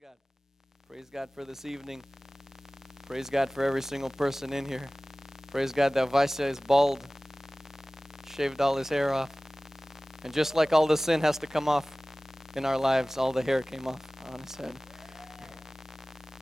God. Praise God for this evening. Praise God for every single person in here. Praise God that Vaisya is bald, shaved all his hair off. And just like all the sin has to come off in our lives, all the hair came off on his head.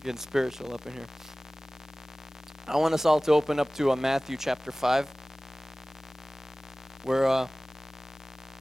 Getting spiritual up in here. I want us all to open up to uh, Matthew chapter 5, where, uh,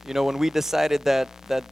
you know, when we decided that, that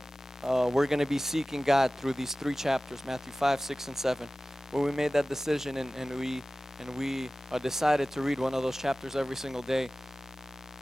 uh, we're going to be seeking God through these three chapters, Matthew 5, 6, and 7. where we made that decision and, and we, and we uh, decided to read one of those chapters every single day,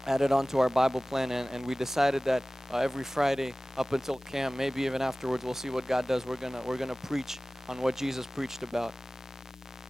added onto our Bible plan, and, and we decided that uh, every Friday up until camp, maybe even afterwards, we'll see what God does. We're gonna we're gonna preach on what Jesus preached about,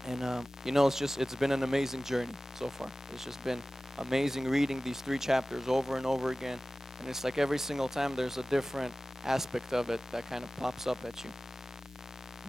and um, you know, it's just it's been an amazing journey so far. It's just been amazing reading these three chapters over and over again, and it's like every single time there's a different aspect of it that kind of pops up at you.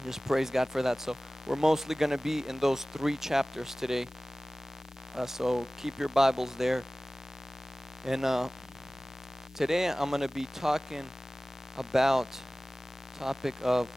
Just praise God for that. So we're mostly going to be in those three chapters today. Uh, so keep your Bibles there. And uh, today I'm going to be talking about topic of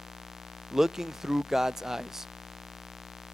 looking through God's eyes.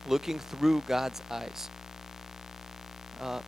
Looking through God's eyes. Uh,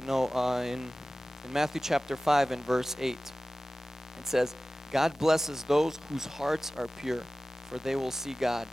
you know, uh, in in Matthew chapter 5 and verse 8, it says, God blesses those whose hearts are pure, for they will see God.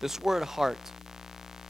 This word heart,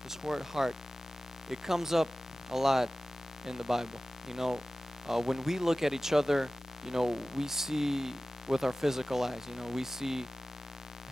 this word heart, it comes up a lot in the Bible. You know, uh, when we look at each other, you know, we see with our physical eyes, you know, we see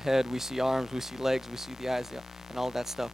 head, we see arms, we see legs, we see the eyes, and all that stuff.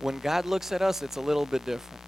When God looks at us, it's a little bit different.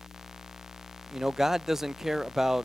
You know, God doesn't care about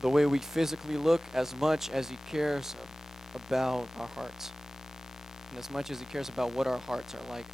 the way we physically look as much as He cares about our hearts. And as much as He cares about what our hearts are like.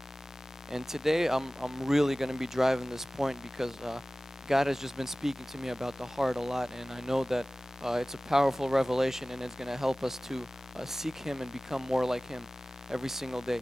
And today I'm, I'm really going to be driving this point because uh, God has just been speaking to me about the heart a lot. And I know that uh, it's a powerful revelation and it's going to help us to uh, seek Him and become more like Him every single day.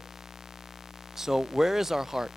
So, where is our heart?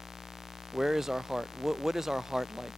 Where is our heart? What, what is our heart like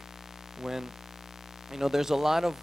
when, you know, there's a lot of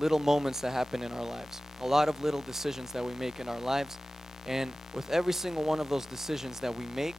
little moments that happen in our lives, a lot of little decisions that we make in our lives. And with every single one of those decisions that we make,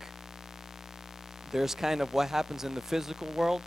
there's kind of what happens in the physical world,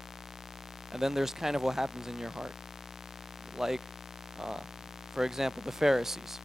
and then there's kind of what happens in your heart. Like, uh, for example, the Pharisees.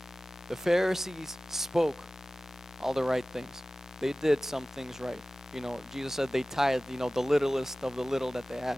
The Pharisees spoke all the right things. They did some things right. You know, Jesus said they tithed, you know, the littlest of the little that they had.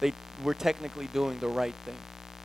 They were technically doing the right thing.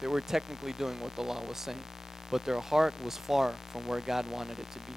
They were technically doing what the law was saying, but their heart was far from where God wanted it to be.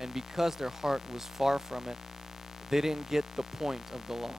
And because their heart was far from it, they didn't get the point of the law.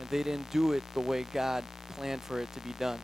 And they didn't do it the way God planned for it to be done.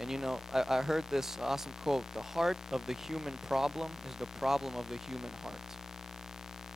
And you know, I, I heard this awesome quote The heart of the human problem is the problem of the human heart.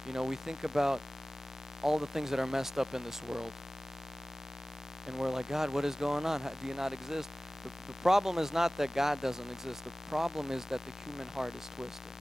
You know, we think about all the things that are messed up in this world. And we're like, God, what is going on? How, do you not exist? The, the problem is not that God doesn't exist. The problem is that the human heart is twisted.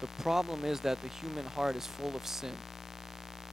The problem is that the human heart is full of sin.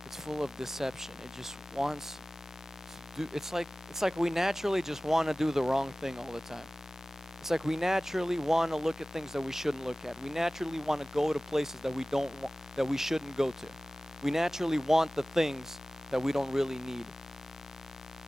It's full of deception. It just wants to do it's like it's like we naturally just want to do the wrong thing all the time. It's like we naturally want to look at things that we shouldn't look at. We naturally want to go to places that we don't want, that we shouldn't go to. We naturally want the things that we don't really need.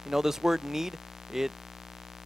You know this word need, it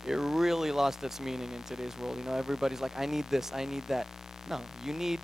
it really lost its meaning in today's world. You know, everybody's like, I need this, I need that. No, you need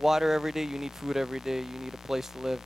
water every day, you need food every day, you need a place to live,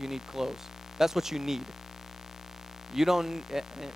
you need clothes. That's what you need. You don't. Eh, eh, well,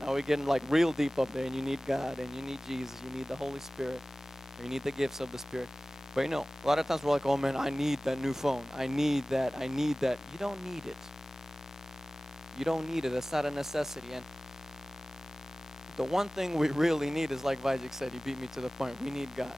now we're getting like real deep up there, and you need God, and you need Jesus, you need the Holy Spirit, you need the gifts of the Spirit. But you know, a lot of times we're like, oh man, I need that new phone. I need that. I need that. You don't need it. You don't need it. That's not a necessity. And the one thing we really need is like Vajik said, he beat me to the point. We need God.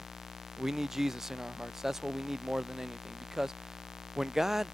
We need Jesus in our hearts. That's what we need more than anything. Because when God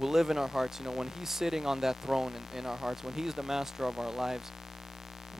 will live in our hearts, you know, when He's sitting on that throne in, in our hearts, when He's the master of our lives,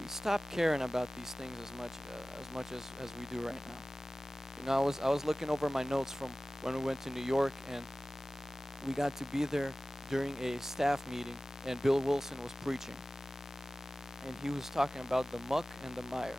we stop caring about these things as much uh, as much as, as we do right now. You know, I was I was looking over my notes from when we went to New York, and we got to be there during a staff meeting, and Bill Wilson was preaching and he was talking about the muck and the mire.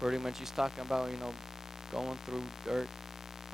Pretty much, he's talking about you know going through dirt.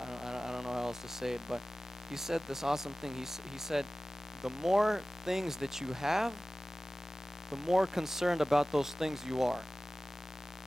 I don't, I don't, I don't know how else to say it, but he said this awesome thing. He, he said, the more things that you have, the more concerned about those things you are.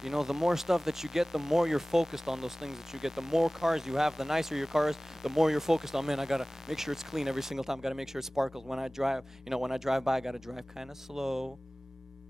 You know, the more stuff that you get, the more you're focused on those things that you get. The more cars you have, the nicer your car is, the more you're focused on, man, I gotta make sure it's clean every single time. Gotta make sure it sparkles. When I drive, you know, when I drive by, I gotta drive kind of slow.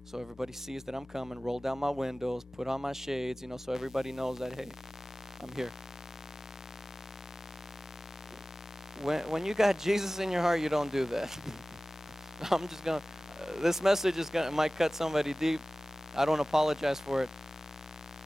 So everybody sees that I'm coming, roll down my windows, put on my shades, you know, so everybody knows that, hey, I'm here. When, when you got Jesus in your heart, you don't do that. I'm just gonna, uh, this message is gonna, might cut somebody deep. I don't apologize for it.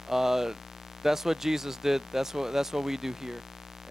Uh, that's what Jesus did. That's what that's what we do here.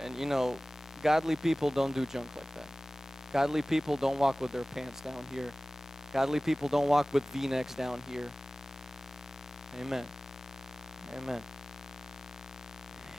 And you know, godly people don't do junk like that. Godly people don't walk with their pants down here. Godly people don't walk with V-necks down here. Amen. Amen.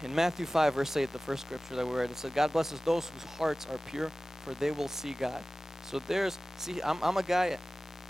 In Matthew 5, verse 8, the first scripture that we read, it said, God blesses those whose hearts are pure, for they will see God. So there's, see, I'm, I'm a guy,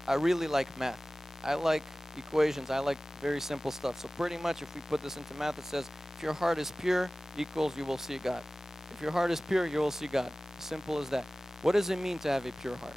I really like math. I like equations. I like very simple stuff. So pretty much if we put this into math, it says if your heart is pure equals you will see God. If your heart is pure, you will see God. Simple as that. What does it mean to have a pure heart?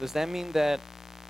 Does that mean that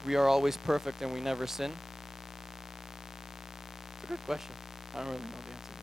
we are always perfect and we never sin? It's a good question. I don't really know the answer to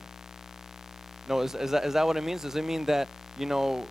that. No, is, is, that, is that what it means? Does it mean that, you know,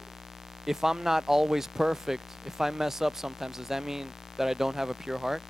if I'm not always perfect, if I mess up sometimes, does that mean that I don't have a pure heart?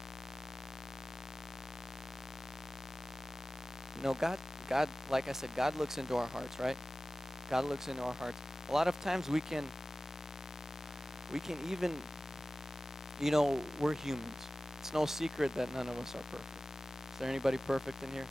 You know, God, God, like I said, God looks into our hearts, right? God looks into our hearts. A lot of times we can, we can even, you know, we're humans. It's no secret that none of us are perfect. Is there anybody perfect in here?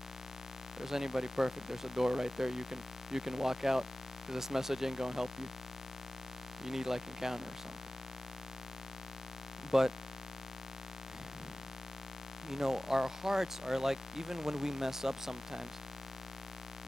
If there's anybody perfect, there's a door right there. You can, you can walk out because this message ain't gonna help you. You need like encounter or something. But you know, our hearts are like, even when we mess up sometimes,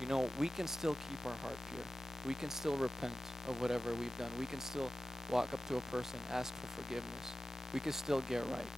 you know, we can still keep our heart pure. We can still repent of whatever we've done. We can still walk up to a person, ask for forgiveness. We can still get right.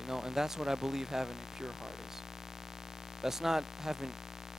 You know, and that's what I believe having a pure heart is. That's not having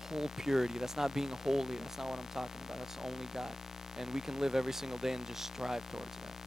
whole purity. That's not being holy. That's not what I'm talking about. That's only God. And we can live every single day and just strive towards that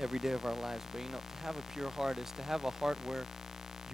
every day of our lives. But you know, to have a pure heart is to have a heart where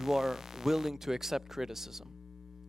you are willing to accept criticism,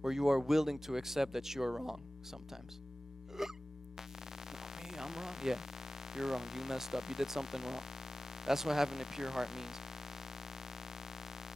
where you are willing to accept that you're wrong sometimes. me, I'm wrong. Yeah, you're wrong. You messed up. You did something wrong. That's what having a pure heart means.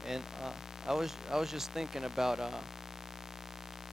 And uh, I was I was just thinking about uh,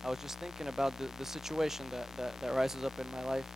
I was just thinking about the, the situation that, that, that rises up in my life.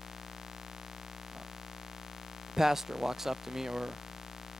pastor walks up to me or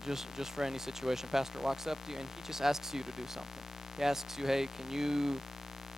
just just for any situation pastor walks up to you and he just asks you to do something he asks you hey can you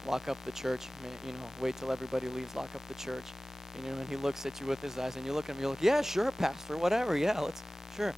lock up the church you know wait till everybody leaves lock up the church and, you know and he looks at you with his eyes and you look at him you're like yeah sure pastor whatever yeah let's sure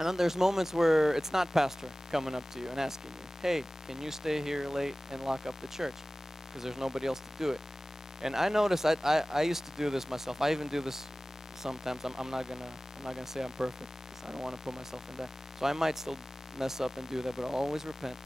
and then there's moments where it's not pastor coming up to you and asking you hey can you stay here late and lock up the church because there's nobody else to do it and i noticed I, I, I used to do this myself i even do this sometimes I'm, I'm not gonna I'm not gonna say I'm perfect because I don't want to put myself in that. So I might still mess up and do that, but I'll always repent.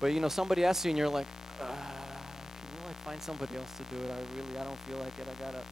But you know, somebody asks you and you're like, uh, can you like find somebody else to do it? I really I don't feel like it. I gotta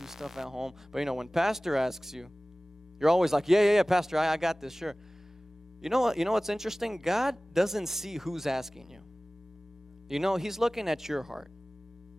do stuff at home. But you know, when pastor asks you, you're always like, yeah, yeah, yeah, pastor, I, I got this, sure. You know what? You know what's interesting? God doesn't see who's asking you. You know, He's looking at your heart.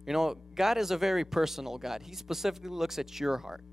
You know, God is a very personal God. He specifically looks at your heart.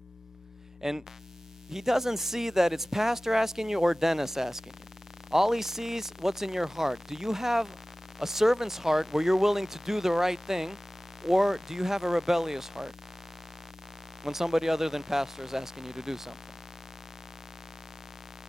And he doesn't see that it's pastor asking you or Dennis asking you. All he sees what's in your heart. Do you have a servant's heart where you're willing to do the right thing or do you have a rebellious heart when somebody other than pastor is asking you to do something?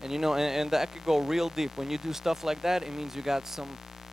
And you know, and, and that could go real deep. When you do stuff like that, it means you got some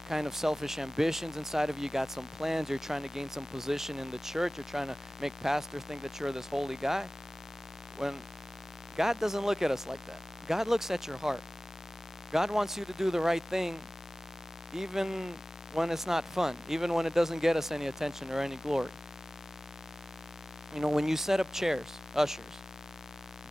kind of selfish ambitions inside of you. You got some plans. You're trying to gain some position in the church. You're trying to make pastor think that you're this holy guy when God doesn't look at us like that. God looks at your heart. God wants you to do the right thing even when it's not fun, even when it doesn't get us any attention or any glory. You know, when you set up chairs, ushers,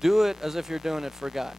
do it as if you're doing it for God.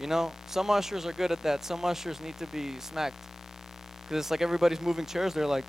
You know, some ushers are good at that. Some ushers need to be smacked. Because it's like everybody's moving chairs. They're like,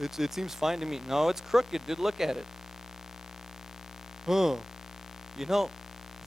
it's, it seems fine to me. No, it's crooked, dude. Look at it. huh. You know,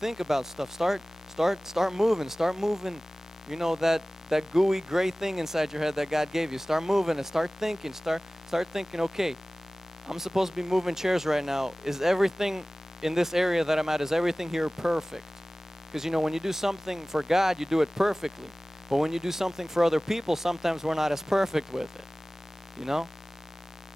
think about stuff. Start, start, start moving. Start moving. You know that that gooey gray thing inside your head that God gave you. Start moving and start thinking. Start, start thinking. Okay, I'm supposed to be moving chairs right now. Is everything in this area that I'm at? Is everything here perfect? Because you know, when you do something for God, you do it perfectly. But when you do something for other people, sometimes we're not as perfect with it. You know?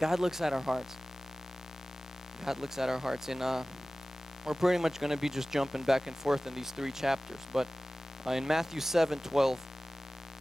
God looks at our hearts. God looks at our hearts. And uh, we're pretty much going to be just jumping back and forth in these three chapters. But uh, in Matthew 7 12,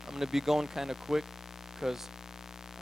I'm going to be going kind of quick because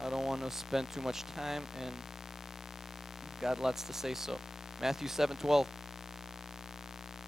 I don't want to spend too much time and God lots to say so. Matthew 7 12.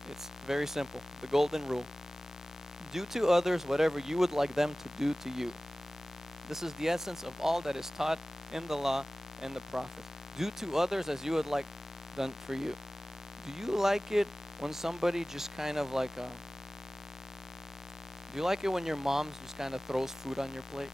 It's very simple. The golden rule. Do to others whatever you would like them to do to you. This is the essence of all that is taught in the law and the prophets. Do to others as you would like done for you. Do you like it when somebody just kind of like, uh, do you like it when your mom just kind of throws food on your plate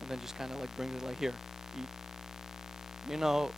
and then just kind of like brings it like here, eat? You know,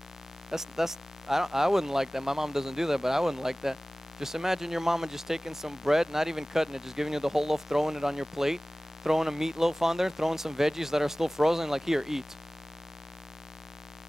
that's that's I don't I wouldn't like that. My mom doesn't do that, but I wouldn't like that. Just imagine your mama just taking some bread, not even cutting it, just giving you the whole loaf, throwing it on your plate, throwing a meatloaf on there, throwing some veggies that are still frozen, like here, eat.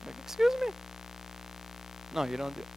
Like, excuse me? No, you don't do it.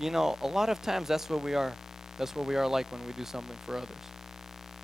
You know, a lot of times that's what we are. That's what we are like when we do something for others.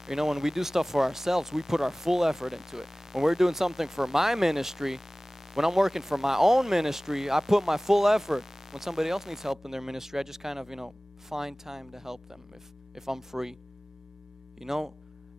You know, when we do stuff for ourselves, we put our full effort into it. When we're doing something for my ministry, when I'm working for my own ministry, I put my full effort. When somebody else needs help in their ministry, I just kind of, you know, find time to help them if if I'm free. You know,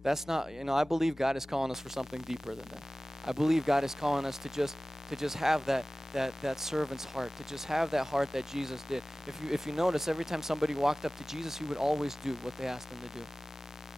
that's not, you know, I believe God is calling us for something deeper than that. I believe God is calling us to just to just have that that that servant's heart, to just have that heart that Jesus did. If you if you notice every time somebody walked up to Jesus, he would always do what they asked him to do.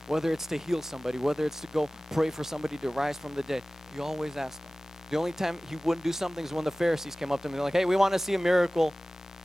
Whether it's to heal somebody, whether it's to go pray for somebody to rise from the dead, he always asked them. The only time he wouldn't do something is when the Pharisees came up to him and they're like, "Hey, we want to see a miracle."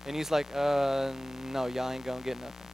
And he's like, uh, no, y'all ain't going to get nothing.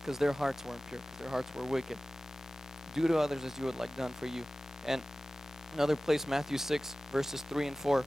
Because their hearts weren't pure, because their hearts were wicked. Do to others as you would like done for you. And another place, Matthew 6, verses 3 and 4.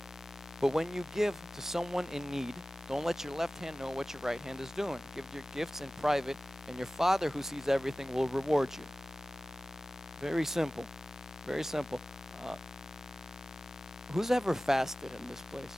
But when you give to someone in need, don't let your left hand know what your right hand is doing. Give your gifts in private, and your Father who sees everything will reward you. Very simple. Very simple. Uh, who's ever fasted in this place?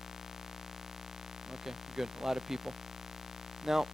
Okay, good. A lot of people. Now,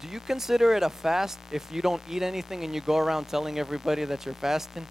do you consider it a fast if you don't eat anything and you go around telling everybody that you're fasting?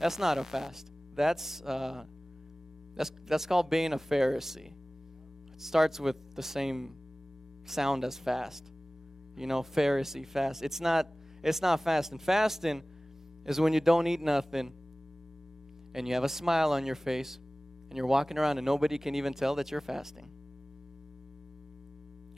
That's not a fast. That's uh, that's that's called being a Pharisee. It starts with the same sound as fast. You know, Pharisee fast. It's not it's not fasting. Fasting is when you don't eat nothing and you have a smile on your face and you're walking around and nobody can even tell that you're fasting.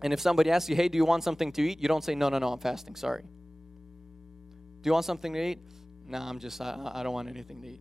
And if somebody asks you, hey, do you want something to eat? You don't say, no, no, no, I'm fasting, sorry. Do you want something to eat? No, I'm just, I, I don't want anything to eat.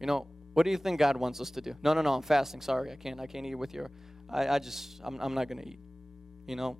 You know, what do you think God wants us to do? No, no, no, I'm fasting, sorry, I can't, I can't eat with you. I, I just, I'm, I'm not going to eat. You know,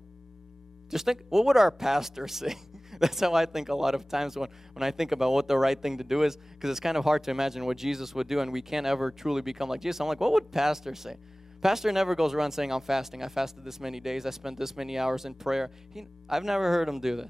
just think, what would our pastor say? That's how I think a lot of times when, when I think about what the right thing to do is, because it's kind of hard to imagine what Jesus would do, and we can't ever truly become like Jesus. I'm like, what would pastor say? Pastor never goes around saying, I'm fasting. I fasted this many days. I spent this many hours in prayer. He, I've never heard him do that.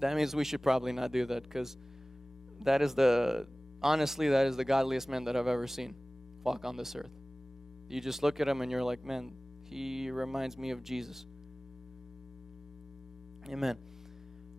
That means we should probably not do that because that is the, honestly, that is the godliest man that I've ever seen walk on this earth. You just look at him and you're like, man, he reminds me of Jesus. Amen.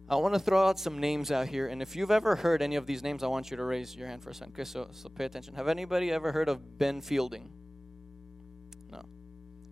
I want to throw out some names out here, and if you've ever heard any of these names, I want you to raise your hand for a second. Okay, so, so pay attention. Have anybody ever heard of Ben Fielding?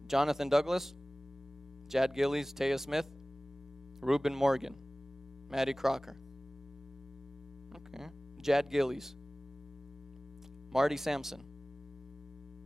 Jonathan Douglas, Jad Gillies, Taya Smith, Reuben Morgan, Maddie Crocker. Okay. Jad Gillies, Marty Sampson.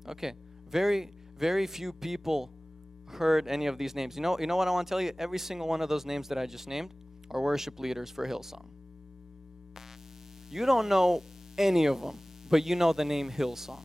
Okay. Very, very few people heard any of these names. You know, you know what I want to tell you? Every single one of those names that I just named are worship leaders for Hillsong. You don't know any of them, but you know the name Hillsong.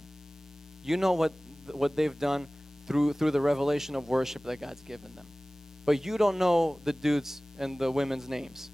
You know what what they've done through through the revelation of worship that God's given them. But you don't know the dudes and the women's names.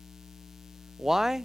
Why?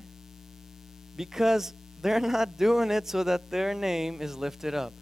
Because they're not doing it so that their name is lifted up.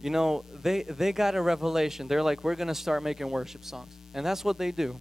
you know, they, they got a revelation. They're like, we're going to start making worship songs. And that's what they do.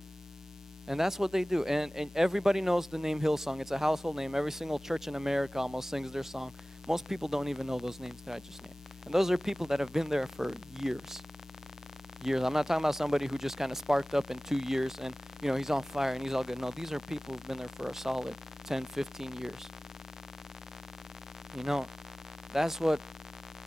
And that's what they do. And, and everybody knows the name Hillsong. It's a household name. Every single church in America almost sings their song. Most people don't even know those names that I just named. And those are people that have been there for years. Years. I'm not talking about somebody who just kind of sparked up in two years and, you know, he's on fire and he's all good. No, these are people who've been there for a solid 10, 15 years. You know, that's what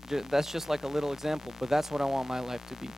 that's just like a little example, but that's what I want my life to be.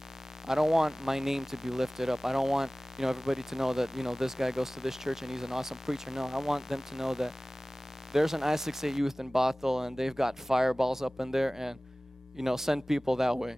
I don't want my name to be lifted up. I don't want, you know, everybody to know that, you know, this guy goes to this church and he's an awesome preacher. No, I want them to know that there's an I68 youth in Bothell and they've got fireballs up in there and, you know, send people that way.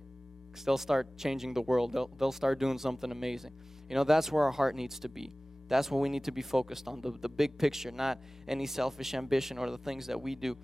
They'll start changing the world. They'll, they'll start doing something amazing. You know, that's where our heart needs to be. That's what we need to be focused on, the, the big picture, not any selfish ambition or the things that we do.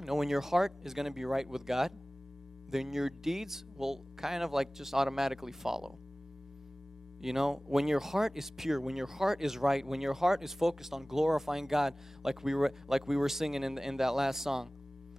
You know, when your heart is going to be right with God, then your deeds will kind of like just automatically follow. You know, when your heart is pure, when your heart is right, when your heart is focused on glorifying God, like we were like we were singing in, in that last song,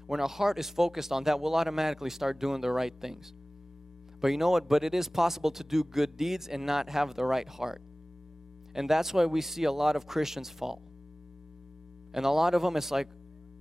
when our heart is focused on that, we'll automatically start doing the right things. But you know what? But it is possible to do good deeds and not have the right heart. And that's why we see a lot of Christians fall. And a lot of them, it's like,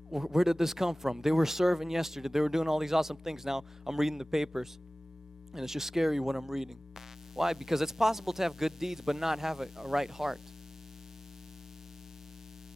where did this come from? They were serving yesterday. They were doing all these awesome things. Now I'm reading the papers, and it's just scary what I'm reading. Why? Because it's possible to have good deeds but not have a, a right heart.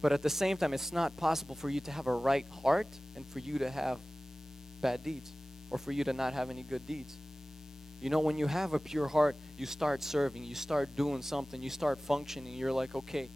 But at the same time, it's not possible for you to have a right heart and for you to have bad deeds or for you to not have any good deeds. You know, when you have a pure heart, you start serving, you start doing something, you start functioning. You're like, okay,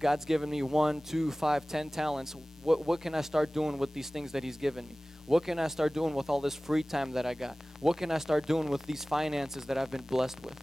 God's given me one, two, five, ten talents. What, what can I start doing with these things that He's given me? What can I start doing with all this free time that I got? What can I start doing with these finances that I've been blessed with?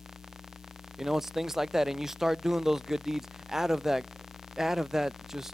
You know, it's things like that. And you start doing those good deeds out of that, out of that just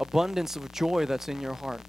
abundance of joy that's in your heart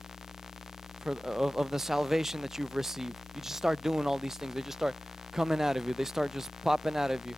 for, of, of the salvation that you've received. You just start doing all these things. They just start coming out of you. They start just popping out of you.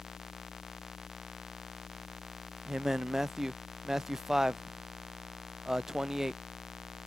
Amen. Matthew Matthew 5, uh, 28.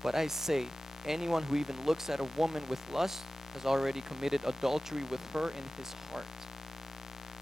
But I say, anyone who even looks at a woman with lust has already committed adultery with her in his heart.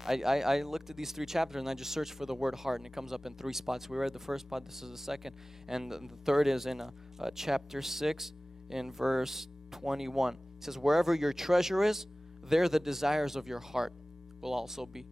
I, I, looked at these three chapters and I just searched for the word heart, and it comes up in three spots. We read the first part, this is the second, and the third is in uh, uh, chapter 6, in verse 21. It says, Wherever your treasure is, there the desires of your heart will also be.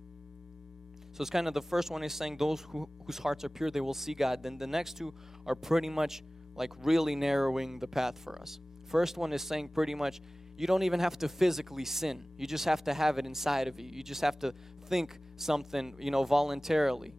So it's kind of the first one is saying those who, whose hearts are pure, they will see God. Then the next two are pretty much like really narrowing the path for us. First one is saying pretty much you don't even have to physically sin. You just have to have it inside of you. You just have to think something, you know, voluntarily.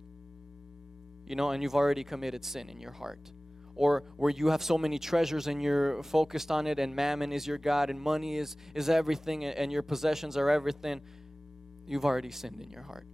You know, and you've already committed sin in your heart. Or where you have so many treasures and you're focused on it and mammon is your God and money is is everything and your possessions are everything. You've already sinned in your heart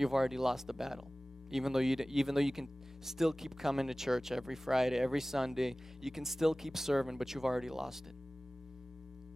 you've already lost the battle. Even though you even though you can still keep coming to church every Friday, every Sunday, you can still keep serving, but you've already lost it.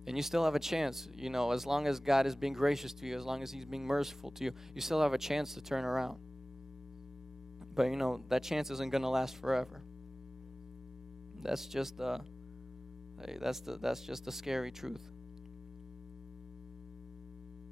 And you still have a chance, you know, as long as God is being gracious to you, as long as He's being merciful to you, you still have a chance to turn around. But you know, that chance isn't going to last forever. That's just uh that's the that's just the scary truth.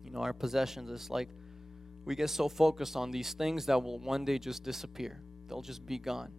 You know, our possessions, it's like we get so focused on these things that will one day just disappear. They'll just be gone.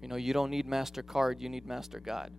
You know, you don't need MasterCard, you need Master God.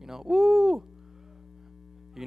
You know, woo!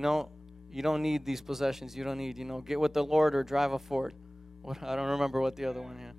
You know, you don't need these possessions. You don't need, you know, get with the Lord or drive a Ford. What I don't remember what the other one is.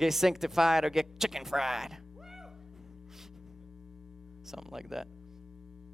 Get sanctified or get chicken fried. Something like that.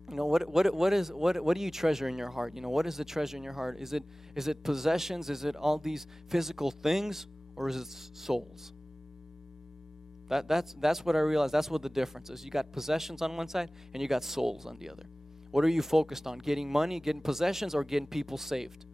You know what what what is what what do you treasure in your heart? You know, what is the treasure in your heart? Is it is it possessions? Is it all these physical things or is it souls? That that's that's what I realized. That's what the difference is. You got possessions on one side and you got souls on the other. What are you focused on? Getting money, getting possessions or getting people saved?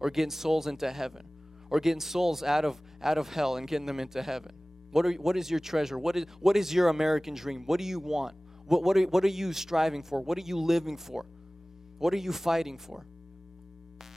Or getting souls into heaven? Or getting souls out of out of hell and getting them into heaven? What are what is your treasure? What is what is your American dream? What do you want? What, what, are, what are you striving for? What are you living for? What are you fighting for?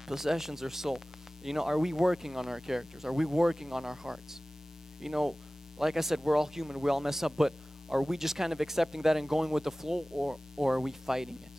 Possessions or soul. You know, are we working on our characters? Are we working on our hearts? You know, like I said, we're all human, we all mess up, but are we just kind of accepting that and going with the flow, or, or are we fighting it?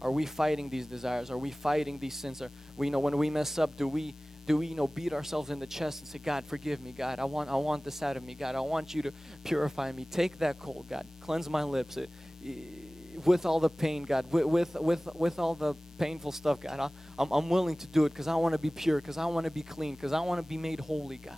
Are we fighting these desires? Are we fighting these sins? Are we you know when we mess up, do we do we you know beat ourselves in the chest and say, God, forgive me, God. I want I want this out of me, God. I want you to purify me. Take that cold, God. Cleanse my lips. It, uh, with all the pain, God, with with with, with all the painful stuff, God, I, I'm, I'm willing to do it because I want to be pure, because I want to be clean, because I want to be made holy, God.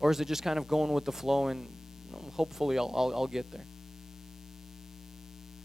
Or is it just kind of going with the flow and hopefully I'll, I'll, I'll get there?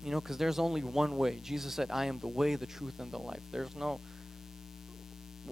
You know, because there's only one way. Jesus said, I am the way, the truth, and the life. There's no.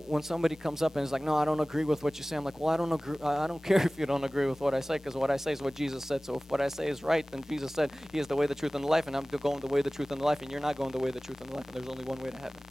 When somebody comes up and is like, "No, I don't agree with what you say," I'm like, "Well, I don't agree. I don't care if you don't agree with what I say, because what I say is what Jesus said. So if what I say is right, then Jesus said He is the way, the truth, and the life, and I'm going the way, the truth, and the life, and you're not going the way, the truth, and the life, and there's only one way to heaven.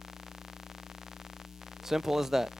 Simple as that.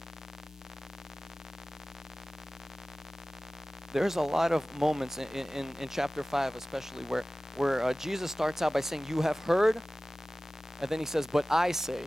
There's a lot of moments in, in, in chapter 5, especially, where, where uh, Jesus starts out by saying, You have heard, and then he says, But I say.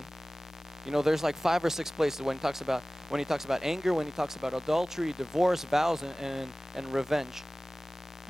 You know, there's like five or six places when he talks about when he talks about anger, when he talks about adultery, divorce, vows, and, and, and revenge.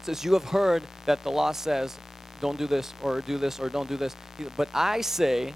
It says, You have heard that the law says, don't do this, or do this, or don't do this. But I say,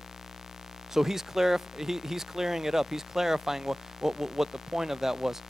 so he's, clarif- he, he's clearing it up. He's clarifying what, what, what the point of that was.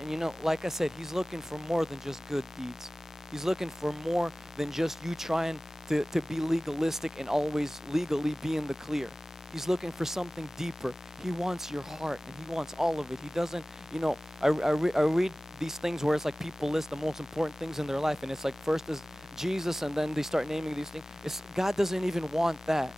And you know, like I said, he's looking for more than just good deeds. He's looking for more than just you trying to, to be legalistic and always legally be in the clear. He's looking for something deeper. He wants your heart and he wants all of it. He doesn't, you know, I, I, re, I read these things where it's like people list the most important things in their life and it's like first is Jesus and then they start naming these things. It's, God doesn't even want that.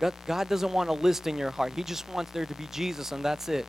God, God doesn't want a list in your heart. He just wants there to be Jesus, and that's it.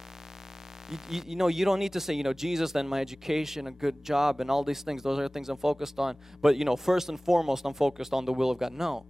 You, you, you, know, you don't need to say, you know, Jesus, then my education, a good job, and all these things. Those are things I'm focused on. But, you know, first and foremost, I'm focused on the will of God. No.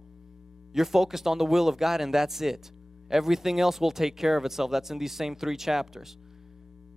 You're focused on the will of God, and that's it. Everything else will take care of itself. That's in these same three chapters.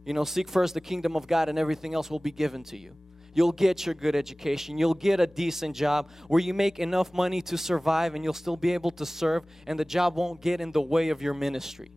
You know, seek first the kingdom of God, and everything else will be given to you. You'll get your good education. You'll get a decent job where you make enough money to survive and you'll still be able to serve, and the job won't get in the way of your ministry.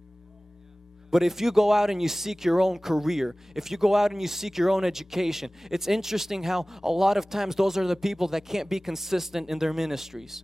But if you go out and you seek your own career, if you go out and you seek your own education, it's interesting how a lot of times those are the people that can't be consistent in their ministries.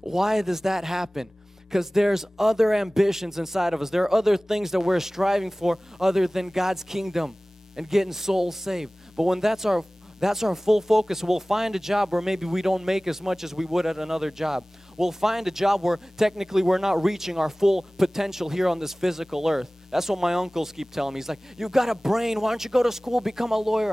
Why does that happen? Because there's other ambitions inside of us. There are other things that we're striving for other than God's kingdom and getting souls saved. But when that's our that's our full focus, we'll find a job where maybe we don't make as much as we would at another job. We'll find a job where technically we're not reaching our full potential here on this physical earth. That's what my uncles keep telling me. He's like, You've got a brain. Why don't you go to school, become a lawyer?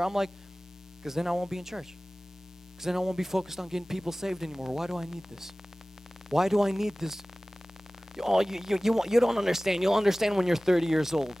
I'm like, Because then I won't be in church. Because then I won't be focused on getting people saved anymore. Why do I need this? Why do I need this? Oh, you, you, you, you don't understand. You'll understand when you're 30 years old.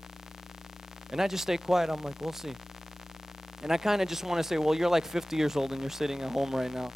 And I just stay quiet. I'm like, We'll see. And I kind of just want to say, well, you're like 50 years old and you're sitting at home right now.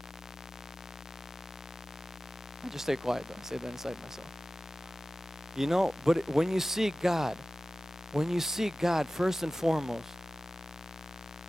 I just stay quiet though. I say that inside myself. You know, but when you seek God, when you seek God first and foremost,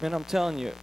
man, I'm telling you,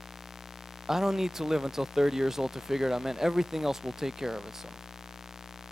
I don't need to live until 30 years old to figure it out, man. Everything else will take care of itself.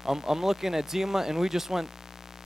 I'm, I'm looking at Zima, and we just went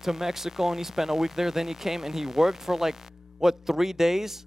to Mexico, and he spent a week there. Then he came and he worked for like, what, three days?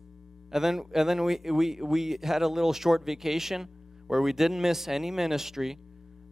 And then, and then we, we, we had a little short vacation where we didn't miss any ministry.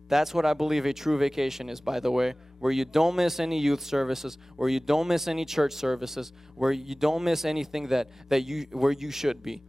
That's what I believe a true vacation is, by the way, where you don't miss any youth services, where you don't miss any church services, where you don't miss anything that, that you where you should be.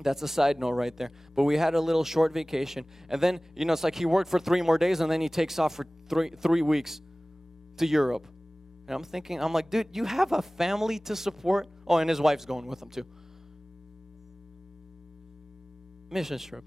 That's a side note right there. But we had a little short vacation, and then you know it's like he worked for three more days, and then he takes off for three three weeks to Europe. And I'm thinking, I'm like, dude, you have a family to support. Oh, and his wife's going with him too mission trip.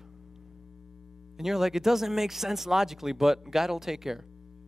And you're like, it doesn't make sense logically, but God will take care.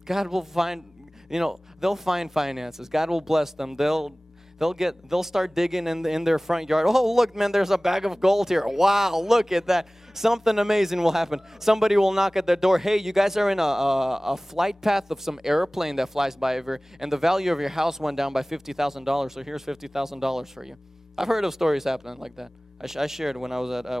God will find, you know, they'll find finances. God will bless them. They'll they'll get they'll start digging in in their front yard. Oh, look, man, there's a bag of gold here. Wow, look at that. Something amazing will happen. Somebody will knock at the door. Hey, you guys are in a, a, a flight path of some airplane that flies by over, and the value of your house went down by fifty thousand dollars. So here's fifty thousand dollars for you. I've heard of stories happening like that. I, sh- I shared when I was at uh,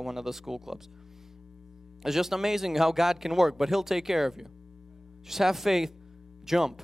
one of the school clubs. It's just amazing how God can work, but He'll take care of you. Just have faith, jump.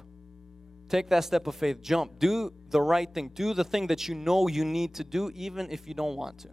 Take that step of faith, jump. Do the right thing. Do the thing that you know you need to do, even if you don't want to.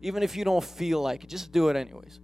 Even if you don't feel like it, just do it anyways.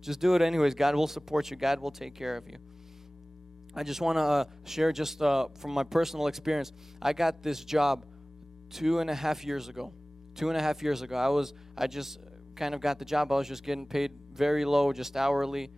Just do it anyways. God will support you. God will take care of you. I just want to uh, share just uh, from my personal experience. I got this job two and a half years ago. Two and a half years ago, I was I just kind of got the job. I was just getting paid very low, just hourly.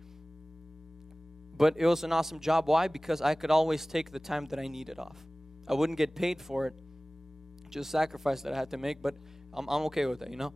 But it was an awesome job. Why? Because I could always take the time that I needed off. I wouldn't get paid for it, just sacrifice that I had to make. But I'm, I'm okay with it, you know.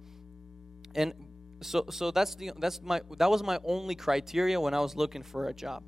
And so so that's the that's my that was my only criteria when I was looking for a job.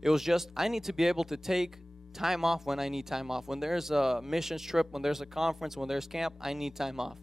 It was just I need to be able to take time off when I need time off. When there's a missions trip, when there's a conference, when there's camp, I need time off.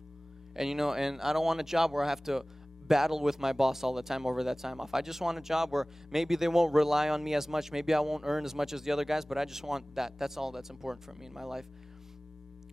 And you know, and I don't want a job where I have to battle with my boss all the time over that time off. I just want a job where maybe they won't rely on me as much, maybe I won't earn as much as the other guys, but I just want that. That's all that's important for me in my life.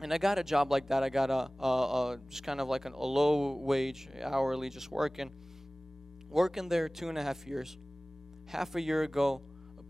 And I got a job like that. I got a, a, a just kind of like an, a low wage, hourly, just working, working there two and a half years. Half a year ago,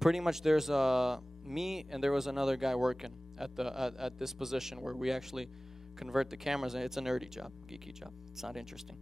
pretty much there's a me and there was another guy working at the at, at this position where we actually convert the cameras. It's a nerdy job, geeky job. It's not interesting.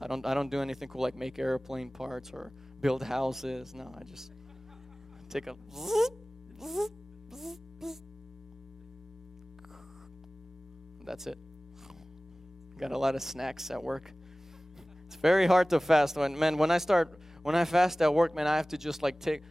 I don't I don't do anything cool like make airplane parts or build houses. No, I just take a that's it. Got a lot of snacks at work. It's very hard to fast when man when I start when I fast at work, man, I have to just like take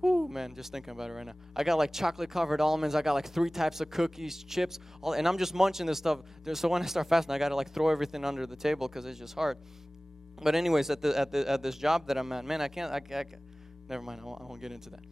Whew, man, just thinking about it right now. I got like chocolate covered almonds. I got like three types of cookies, chips, all, and I'm just munching this stuff. So when I start fasting, I got to like throw everything under the table because it's just hard. But anyways, at the, at the at this job that I'm at, man, I can't. I, I, never mind. I won't, I won't get into that.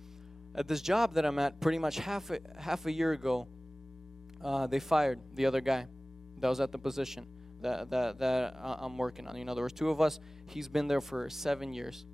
At this job that I'm at, pretty much half a, half a year ago, uh, they fired the other guy that was at the position that that that I'm working on. You know, there was two of us. He's been there for seven years.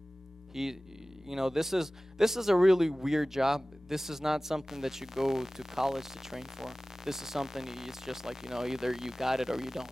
He you know this is this is a really weird job. This is not something that you go to college to train for. This is something it's just like you know either you got it or you don't.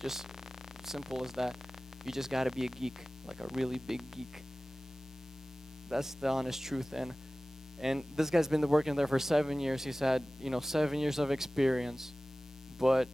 Just simple as that. You just got to be a geek like a really big geek. That's the honest truth and and this guy's been working there for seven years. He's had you know seven years of experience but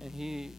and he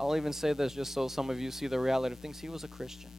i'll even say this just so some of you see the reality of things. He was a christian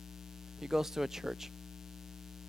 he goes to a church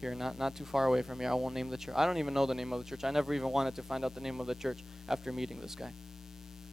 here, not, not too far away from here. I won't name the church. I don't even know the name of the church. I never even wanted to find out the name of the church after meeting this guy.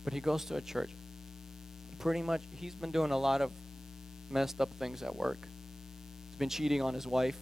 But he goes to a church. Pretty much, he's been doing a lot of messed up things at work. He's been cheating on his wife.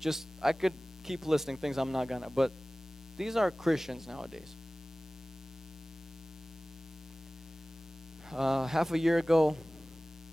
Just, I could keep listing things I'm not gonna, but these are Christians nowadays. Uh, half a year ago,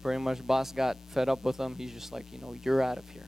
pretty much boss got fed up with him. He's just like, you know, you're out of here.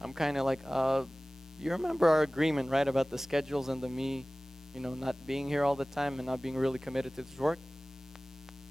I'm kind of like, uh, you remember our agreement, right, about the schedules and the me, you know, not being here all the time and not being really committed to this work?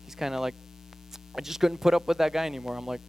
He's kind of like, I just couldn't put up with that guy anymore. I'm like,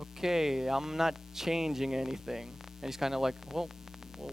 okay, I'm not changing anything. And he's kind of like, well,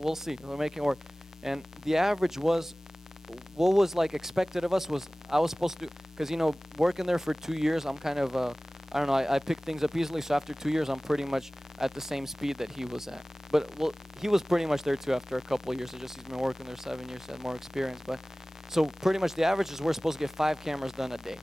we'll see. We're making it work. And the average was, what was like expected of us was I was supposed to, because you know, working there for two years, I'm kind of, uh, I don't know, I, I pick things up easily. So after two years, I'm pretty much at the same speed that he was at. But well, he was pretty much there too after a couple of years. It's just he's been working there seven years, had more experience. But so pretty much the average is we're supposed to get five cameras done a day.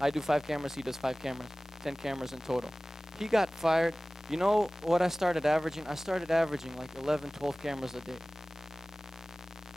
I do five cameras, he does five cameras, ten cameras in total. He got fired. You know what I started averaging? I started averaging like 11, 12 cameras a day.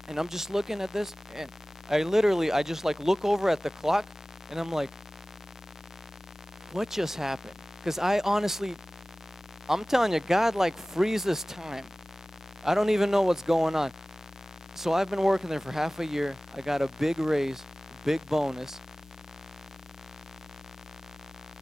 And I'm just looking at this, and I literally, I just like look over at the clock, and I'm like, what just happened? Because I honestly I'm telling you, God like freezes time. I don't even know what's going on. So I've been working there for half a year. I got a big raise, big bonus.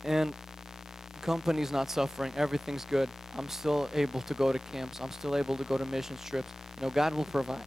And company's not suffering. Everything's good. I'm still able to go to camps. I'm still able to go to mission trips. You know, God will provide.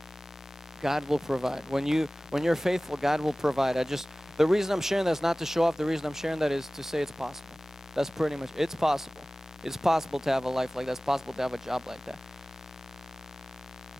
God will provide. When you when you're faithful, God will provide. I just the reason I'm sharing that is not to show off. The reason I'm sharing that is to say it's possible. That's pretty much it's possible. It's possible to have a life like that. It's possible to have a job like that.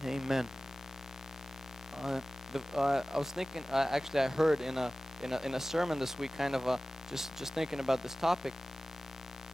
Amen. Uh, the, uh, I was thinking. Uh, actually, I heard in a in a in a sermon this week, kind of just just thinking about this topic.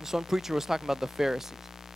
This one preacher was talking about the Pharisees,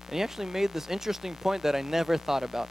and he actually made this interesting point that I never thought about.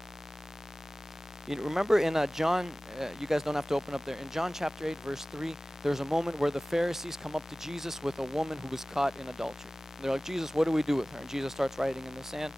You remember in uh, John, uh, you guys don't have to open up there. In John chapter 8, verse 3, there's a moment where the Pharisees come up to Jesus with a woman who was caught in adultery. And They're like, Jesus, what do we do with her? And Jesus starts writing in the sand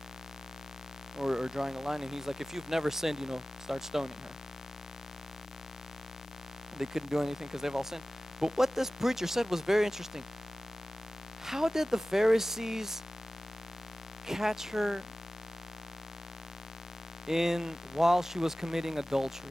or, or drawing a line, and he's like, if you've never sinned, you know, start stoning her. They couldn't do anything because they've all sinned. But what this preacher said was very interesting. How did the Pharisees catch her in while she was committing adultery?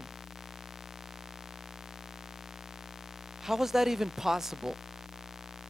How was that even possible?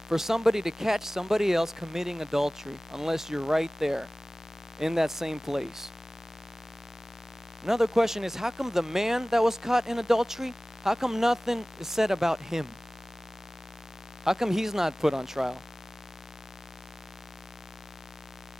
For somebody to catch somebody else committing adultery unless you're right there in that same place. Another question is how come the man that was caught in adultery, how come nothing is said about him? How come he's not put on trial?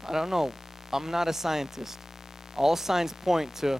I don't know. I'm not a scientist. All signs point to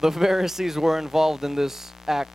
the Pharisees were involved in this act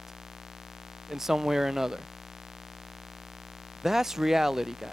in some way or another. That's reality, guys.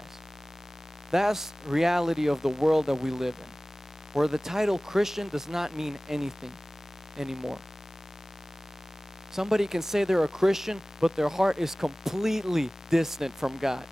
That's reality of the world that we live in, where the title Christian does not mean anything anymore. Somebody can say they're a Christian, but their heart is completely distant from God.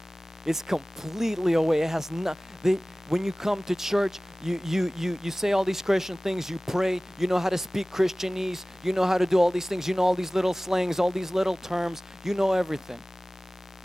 It's completely away. It has not. They, when you come to church, you, you, you, you say all these Christian things, you pray, you know how to speak Christianese, you know how to do all these things, you know all these little slangs, all these little terms, you know everything.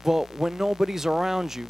But when nobody's around you,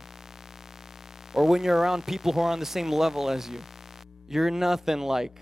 or when you're around people who are on the same level as you, you're nothing like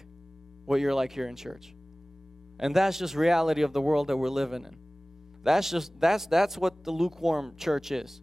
what you're like here in church. And that's just reality of the world that we're living in. That's just that's that's what the lukewarm church is.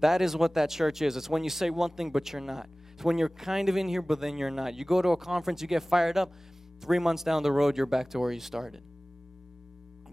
That is what that church is. It's when you say one thing but you're not. It's when you're kind of in here but then you're not. You go to a conference, you get fired up, 3 months down the road you're back to where you started.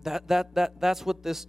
That that that that's what this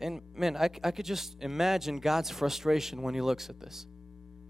and man, I, I could just imagine God's frustration when he looks at this.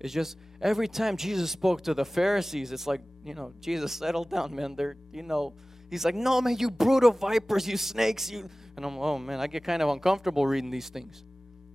It's just every time Jesus spoke to the Pharisees, it's like, you know, Jesus, settle down, man. They're, you know, he's like, no, man, you brutal vipers, you snakes, you. And I'm, oh, man, I get kind of uncomfortable reading these things.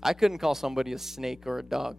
I couldn't call somebody a snake or a dog.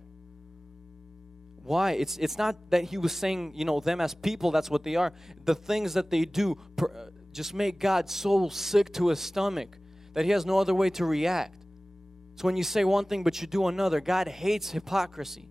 Why? It's, it's not that he was saying, you know, them as people, that's what they are. The things that they do per, uh, just make God so sick to his stomach that he has no other way to react. It's when you say one thing but you do another. God hates hypocrisy.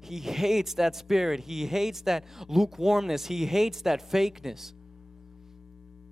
He hates that spirit. He hates that lukewarmness. He hates that fakeness.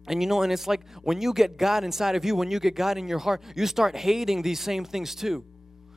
And you know, and it's like when you get God inside of you, when you get God in your heart, you start hating these same things too.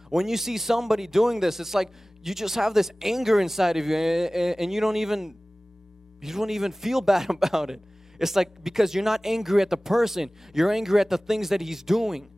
When you see somebody doing this, it's like you just have this anger inside of you and you don't even you don't even feel bad about it. It's like because you're not angry at the person, you're angry at the things that he's doing.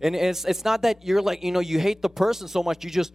And it's, it's not that you're like, you know, you hate the person so much, you just,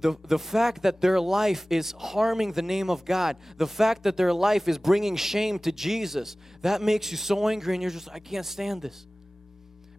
the, the fact that their life is harming the name of God, the fact that their life is bringing shame to Jesus, that makes you so angry and you're just, I can't stand this.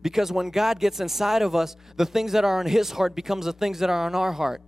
Because when God gets inside of us, the things that are on His heart becomes the things that are on our heart.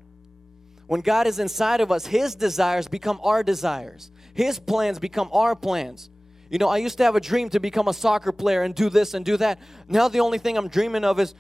When God is inside of us, His desires become our desires. His plans become our plans. You know, I used to have a dream to become a soccer player and do this and do that. Now the only thing I'm dreaming of is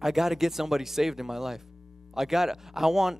I got to get somebody saved in my life. I got I want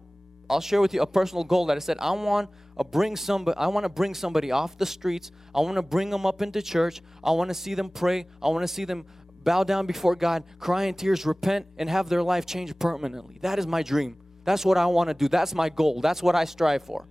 I'll share with you a personal goal that I said I want to bring somebody I want to bring somebody off the streets. I want to bring them up into church. I want to see them pray. I want to see them bow down before God, cry in tears, repent and have their life changed permanently. That is my dream. That's what I want to do. That's my goal. That's what I strive for.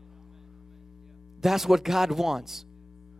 That's what God wants.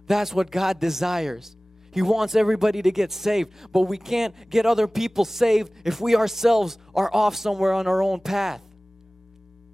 That's what God desires. He wants everybody to get saved, but we can't get other people saved if we ourselves are off somewhere on our own path.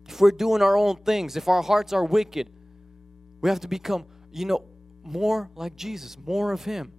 If we're doing our own things, if our hearts are wicked, we have to become, you know, more like Jesus, more of Him.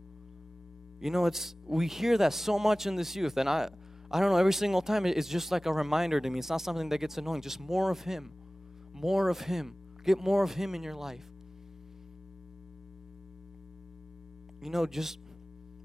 You know, it's we hear that so much in this youth, and I, I don't know. Every single time, it's just like a reminder to me. It's not something that gets annoying. Just more of Him, more of Him. Get more of Him in your life. you know, just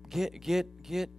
get, get, get,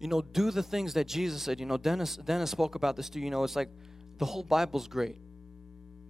you know, do the things that Jesus said. You know, Dennis, Dennis spoke about this too. You know, it's like the whole Bible's great.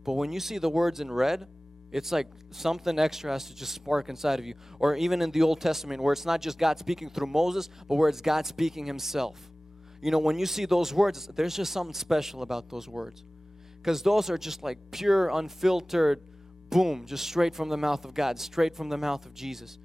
But when you see the words in red, it's like something extra has to just spark inside of you. Or even in the Old Testament, where it's not just God speaking through Moses, but where it's God speaking Himself. You know, when you see those words, there's just something special about those words. Because those are just like pure, unfiltered, boom, just straight from the mouth of God, straight from the mouth of Jesus.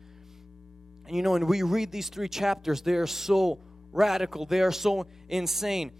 And you know, and we read these three chapters, they are so radical, they are so insane.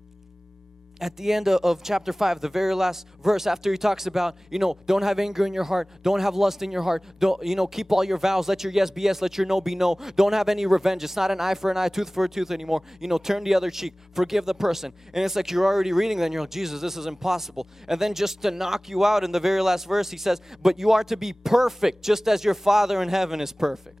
At the end of, chapter 5 the very last verse after he talks about you know don't have anger in your heart don't have lust in your heart don't you know keep all your vows let your yes be yes let your no be no don't have any revenge it's not an eye for an eye tooth for a tooth anymore you know turn the other cheek forgive the person. And it's like you're already reading then you're like jesus this is impossible. And then just to knock you out in the very last verse he says but you are to be perfect just as your father in heaven is perfect.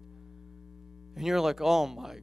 And you're like oh my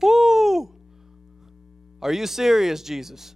whoo! Are you serious jesus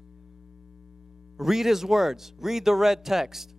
Read his words, read the red text,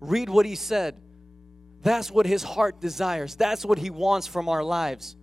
read what he said. That's what his heart desires, that's what he wants from our lives.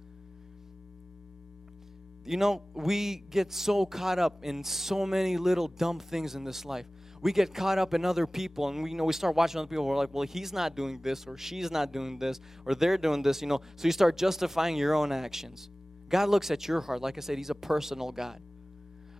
You know, we get so caught up in so many little dumb things in this life. We get caught up in other people, and we you know we start watching other people. We're like, well, he's not doing this, or she's not doing this, or they're doing this. You know, so you start justifying your own actions. God looks at your heart. Like I said, He's a personal God.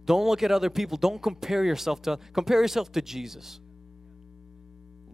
Don't look at other people. Don't compare yourself to compare yourself to Jesus.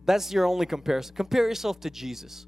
That's your only comparison. Compare yourself to Jesus.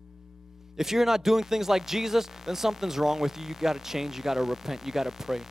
If you're not doing things like Jesus, then something's wrong with you. You got to change. You got to repent. You got to pray.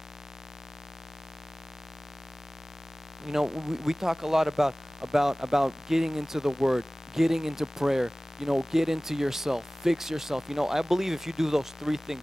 You know, we, we talk a lot about about about getting into the Word, getting into prayer. You know, get into yourself, fix yourself. You know, I believe if you do those three things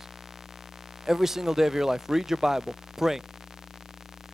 every single day of your life, read your Bible, pray,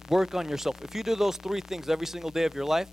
Work on yourself. If you do those three things every single day of your life,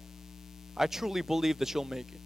I truly believe that you'll make it.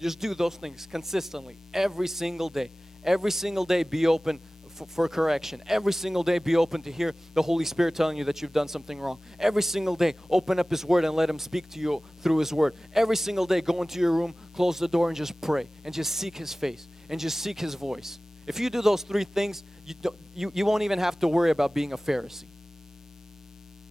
Just do those things consistently, every single day. Every single day, be open for, for, correction. Every single day, be open to hear the Holy Spirit telling you that you've done something wrong. Every single day, open up His Word and let Him speak to you through His Word. Every single day, go into your room, close the door, and just pray and just seek His face and just seek His voice. If you do those three things, you, you, you won't even have to worry about being a Pharisee.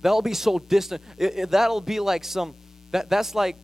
That'll be so distant. It, it, that'll be like some, that, that's like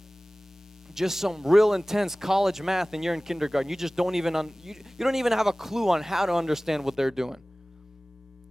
just some real intense college math and you're in kindergarten. You just don't even, un, you, you don't even have a clue on how to understand what they're doing.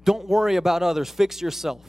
Don't worry about others. Fix yourself.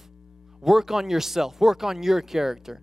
Work on yourself. Work on your character.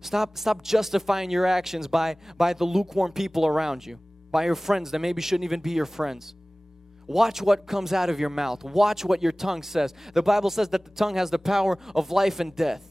Stop, stop justifying your actions by, by the lukewarm people around you, by your friends that maybe shouldn't even be your friends. Watch what comes out of your mouth. Watch what your tongue says. The Bible says that the tongue has the power of life and death.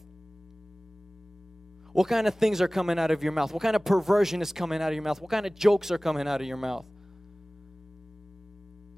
What kind of things are coming out of your mouth? What kind of perversion is coming out of your mouth? What kind of jokes are coming out of your mouth?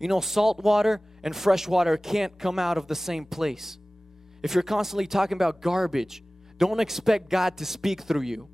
You know, salt water and fresh water can't come out of the same place. If you're constantly talking about garbage, don't expect God to speak through you.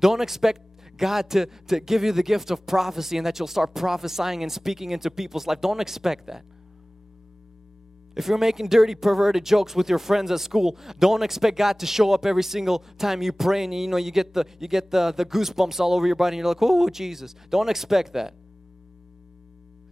Don't expect God to, to give you the gift of prophecy and that you'll start prophesying and speaking into people's life. Don't expect that. If you're making dirty, perverted jokes with your friends at school, don't expect God to show up every single time you pray and you know you get the you get the, the goosebumps all over your body and you're like, oh Jesus. Don't expect that.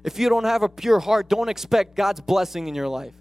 If you don't have a pure heart, don't expect God's blessing in your life.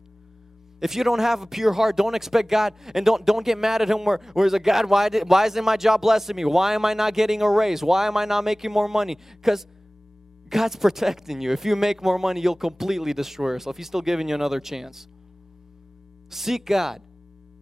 If you don't have a pure heart, don't expect God and don't, don't get mad at Him where, where is a God, why, did, why isn't my job blessing me? Why am I not getting a raise? Why am I not making more money? Because God's protecting you. If you make more money, you'll completely destroy yourself. He's still giving you another chance. Seek God.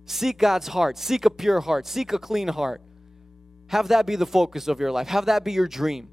Seek God's heart. Seek a pure heart. Seek a clean heart. Have that be the focus of your life. Have that be your dream.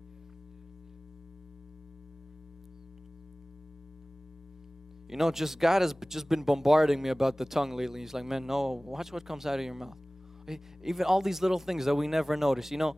You know, just God has just been bombarding me about the tongue lately. He's like, man, no, watch what comes out of your mouth. Even all these little things that we never notice. You know,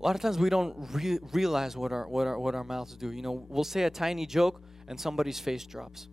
a lot of times we don't re- realize what our what our what our mouths do. You know, we'll say a tiny joke and somebody's face drops.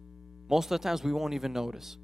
Most of the times we won't even notice.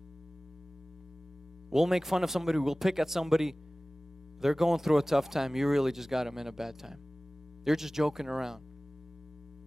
We'll make fun of somebody. We'll pick at somebody. They're going through a tough time. You really just got them in a bad time. They're just joking around.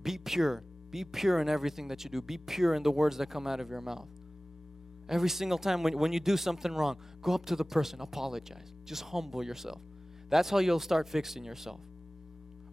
Be pure. Be pure in everything that you do. Be pure in the words that come out of your mouth. Every single time when, when you do something wrong, go up to the person, apologize. Just humble yourself. That's how you'll start fixing yourself.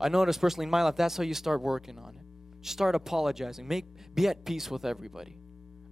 I noticed personally in my life, that's how you start working on it. Just start apologizing. Make be at peace with everybody.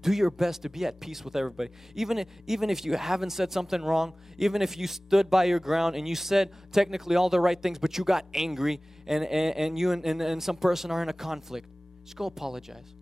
Do your best to be at peace with everybody. Even if, even if you haven't said something wrong, even if you stood by your ground and you said technically all the right things, but you got angry and, and, and you and, and, and some person are in a conflict, just go apologize.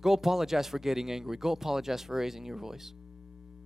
Go apologize for getting angry. Go apologize for raising your voice.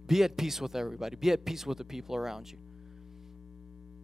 Be at peace with everybody. Be at peace with the people around you.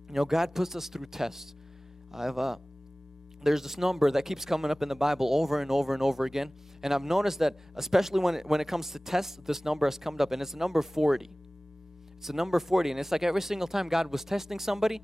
You know, God puts us through tests. I've uh, there's this number that keeps coming up in the Bible over and over and over again, and I've noticed that especially when it, when it comes to tests, this number has come up, and it's the number 40. It's the number 40. And it's like every single time God was testing somebody,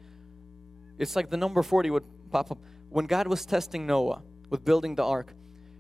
it's like the number 40 would pop up. When God was testing Noah with building the ark,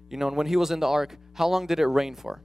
you know, and when he was in the ark, how long did it rain for?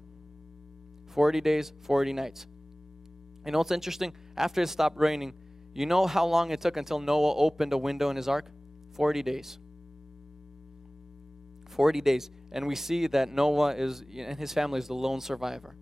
40 days, 40 nights. You know what's interesting? After it stopped raining, you know how long it took until Noah opened a window in his ark? 40 days. 40 days. And we see that Noah is and his family is the lone survivor.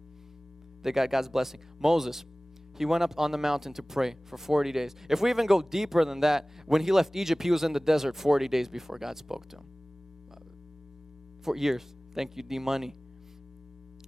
They got God's blessing. Moses, he went up on the mountain to pray for 40 days. If we even go deeper than that, when he left Egypt, he was in the desert 40 days before God spoke to him. For years. Thank you, D Money.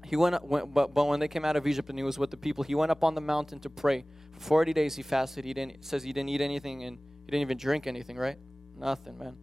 He went, up, went but, but when they came out of Egypt and he was with the people, he went up on the mountain to pray. For 40 days he fasted. He didn't says he didn't eat anything and he didn't even drink anything, right? Nothing, man.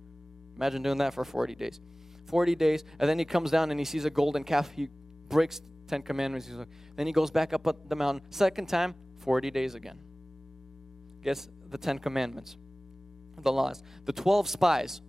Imagine doing that for 40 days. 40 days, and then he comes down and he sees a golden calf. He breaks Ten Commandments. Like, then he goes back up the mountain. Second time, 40 days again. Guess the Ten Commandments, the laws. The 12 spies.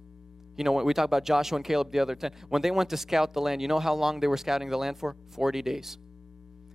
You know, when we talk about Joshua and Caleb the other 10, when they went to scout the land, you know how long they were scouting the land for? 40 days.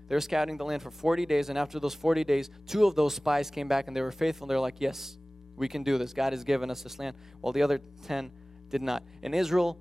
They were scouting the land for 40 days, and after those 40 days, two of those spies came back and they were faithful. They're like, Yes, we can do this. God has given us this land. While the other 10 did not. And Israel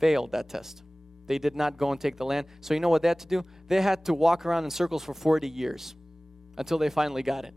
failed that test. They did not go and take the land. So you know what they had to do? They had to walk around in circles for 40 years until they finally got it.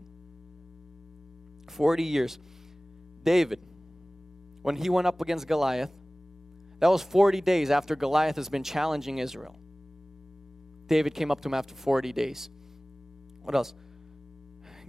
40 years. David, when he went up against Goliath, that was 40 days after Goliath has been challenging Israel. David came up to him after 40 days. What else?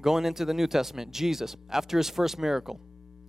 Going into the New Testament, Jesus, after his first miracle,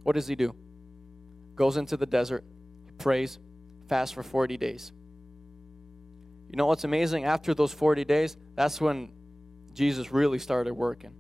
what does he do? Goes into the desert, prays, fast for 40 days. You know what's amazing? After those 40 days, that's when Jesus really started working.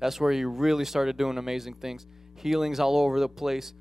That's where he really started doing amazing things. Healings all over the place,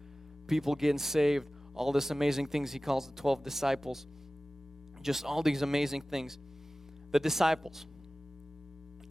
people getting saved, all this amazing things he calls the 12 disciples. Just all these amazing things. The disciples,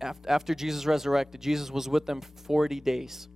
after Jesus resurrected, Jesus was with them for 40 days.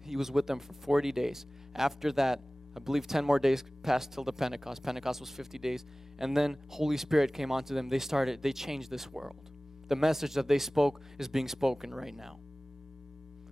He was with them for 40 days. After that, I believe 10 more days passed till the Pentecost. Pentecost was 50 days. And then Holy Spirit came onto them. They started, they changed this world. The message that they spoke is being spoken right now.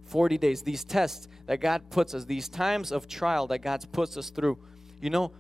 40 days, these tests that God puts us, these times of trial that God puts us through. You know,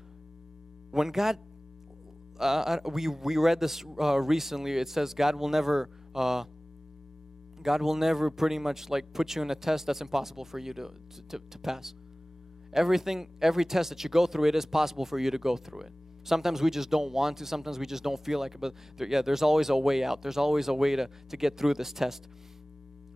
when God, uh, we, we read this uh, recently, it says God will never, uh, God will never pretty much like put you in a test that's impossible for you to, to, to pass. Everything, every test that you go through, it is possible for you to go through it. Sometimes we just don't want to, sometimes we just don't feel like it, but there, yeah, there's always a way out. There's always a way to, to get through this test.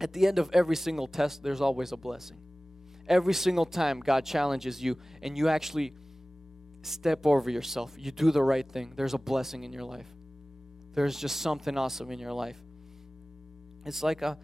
At the end of every single test, there's always a blessing. Every single time God challenges you and you actually step over yourself, you do the right thing, there's a blessing in your life. There's just something awesome in your life. It's like a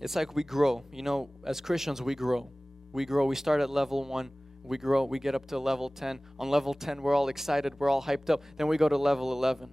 it's like we grow. You know, as Christians we grow we grow. We start at level one, we grow, we get up to level 10. On level 10, we're all excited, we're all hyped up. Then we go to level 11.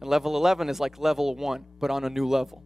And level 11 is like level one, but on a new level.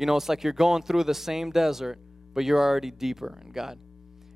You know, it's like you're going through the same desert, but you're already deeper in God.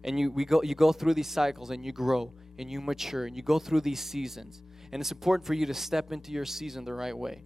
And you, we go, you go through these cycles and you grow and you mature and you go through these seasons. And it's important for you to step into your season the right way.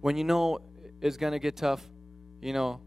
When you know it's going to get tough, you know,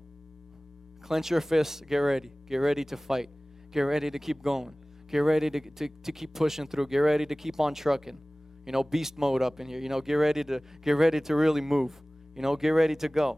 clench your fists, get ready, get ready to fight. Get ready to keep going. Get ready to, to, to keep pushing through. Get ready to keep on trucking. You know, beast mode up in here. You know, get ready to get ready to really move. You know, get ready to go.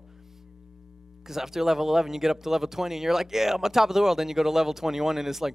Because after level 11, you get up to level 20 and you're like, yeah, I'm on top of the world. Then you go to level 21 and it's like,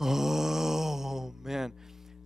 oh, man.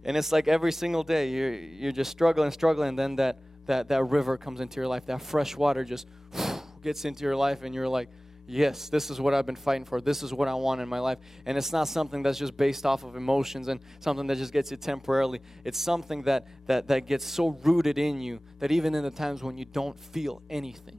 And it's like every single day you're, you're just struggling, struggling. Then that, that, that river comes into your life. That fresh water just gets into your life and you're like, yes, this is what I've been fighting for. This is what I want in my life. And it's not something that's just based off of emotions and something that just gets you temporarily. It's something that, that, that gets so rooted in you that even in the times when you don't feel anything,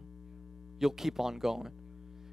you'll keep on going.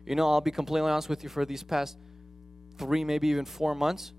You know, I'll be completely honest with you for these past three, maybe even four months.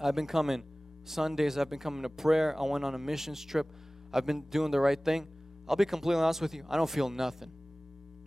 I've been coming Sundays, I've been coming to prayer. I went on a missions trip. I've been doing the right thing. I'll be completely honest with you. I don't feel nothing.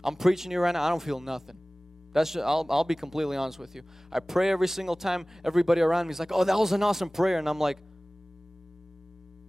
I'm preaching to you right now, I don't feel nothing. That's just, I'll, I'll be completely honest with you. I pray every single time. Everybody around me is like, "Oh, that was an awesome prayer," and I'm like,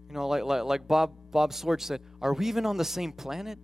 you know, like like, like Bob Bob Swartz said, "Are we even on the same planet?"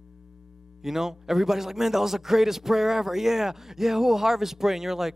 You know, everybody's like, man, that was the greatest prayer ever. Yeah, yeah, who harvest prayer? And you're like,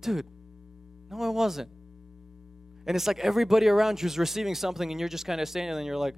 dude, no, it wasn't. And it's like everybody around you is receiving something, and you're just kind of standing there and you're like,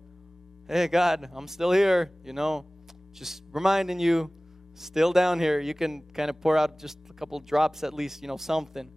hey, God, I'm still here, you know, just reminding you, still down here. You can kind of pour out just a couple drops at least, you know, something.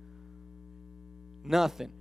Nothing.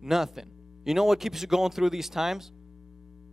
Nothing. You know what keeps you going through these times?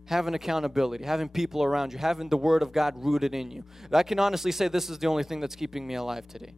Having accountability, having people around you, having the Word of God rooted in you. I can honestly say this is the only thing that's keeping me alive today.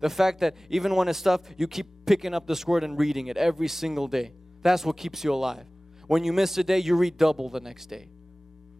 The fact that even when it's tough, you keep picking up this Word and reading it every single day. That's what keeps you alive. When you miss a day, you read double the next day.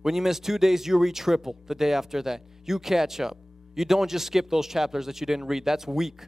When you miss two days, you read triple the day after that. You catch up. You don't just skip those chapters that you didn't read. That's weak.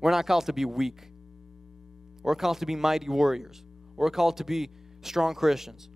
We're not called to be weak. We're called to be mighty warriors. We're called to be strong Christians.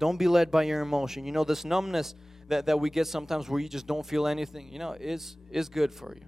Don't be led by your emotion. You know, this numbness that, that we get sometimes where you just don't feel anything, you know, is, is good for you.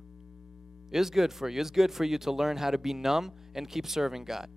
Is good for you. It's good for you to learn how to be numb and keep serving God.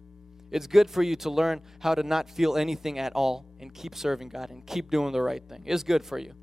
It's good for you to learn how to not feel anything at all and keep serving God and keep doing the right thing. It's good for you.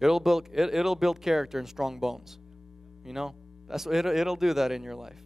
It'll build it, it'll build character and strong bones. You know? That's it'll, it'll do that in your life.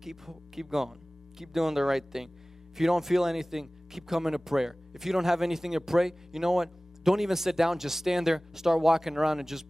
Keep keep going. Keep doing the right thing. If you don't feel anything, keep coming to prayer. If you don't have anything to pray, you know what? Don't even sit down, just stand there, start walking around and just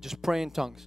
just pray in tongues.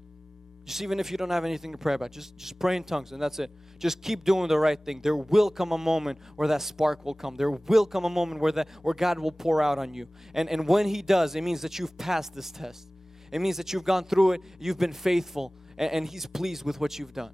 Just even if you don't have anything to pray about, just just pray in tongues and that's it. Just keep doing the right thing. There will come a moment where that spark will come. There will come a moment where that where God will pour out on you. And and when he does, it means that you've passed this test. It means that you've gone through it, you've been faithful, and, and he's pleased with what you've done.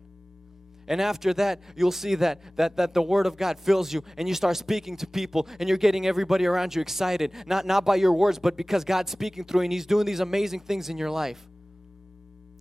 And after that, you'll see that, that, that the Word of God fills you and you start speaking to people and you're getting everybody around you excited. Not, not by your words, but because God's speaking through you and He's doing these amazing things in your life.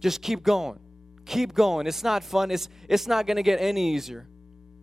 Just keep going. Keep going. It's not fun. It's, it's not going to get any easier.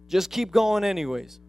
Just keep going, anyways.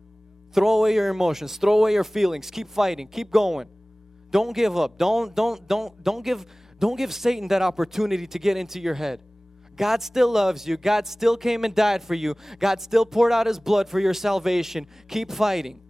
Throw away your emotions. Throw away your feelings. Keep fighting. Keep going. Don't give up. Don't, don't, don't, don't give, don't give Satan that opportunity to get into your head. God still loves you. God still came and died for you. God still poured out his blood for your salvation. Keep fighting.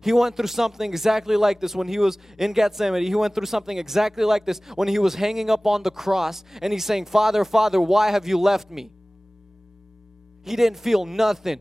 He went through something exactly like this when he was in Gethsemane. He went through something exactly like this when he was hanging up on the cross and he's saying, Father, Father, why have you left me? He didn't feel nothing.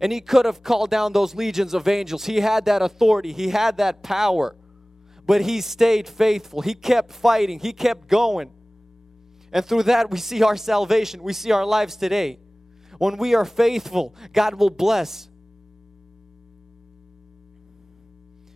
And he could have called down those legions of angels. He had that authority, he had that power. But he stayed faithful. He kept fighting, he kept going. And through that, we see our salvation. We see our lives today. When we are faithful, God will bless.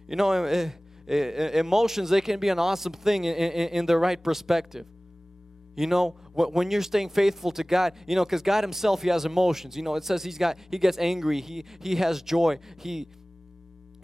You know, eh, eh, eh, emotions, they can be an awesome thing in, the right perspective. You know, when you're staying faithful to God, you know, because God Himself, He has emotions. You know, it says He's got He gets angry, He He has joy, He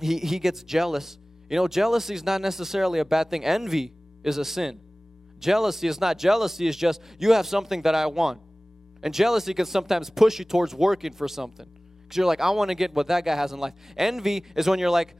He He gets jealous. You know, jealousy is not necessarily a bad thing. Envy is a sin. Jealousy is not jealousy, is just you have something that I want. And jealousy can sometimes push you towards working for something. Because you're like, I want to get what that guy has in life. Envy is when you're like,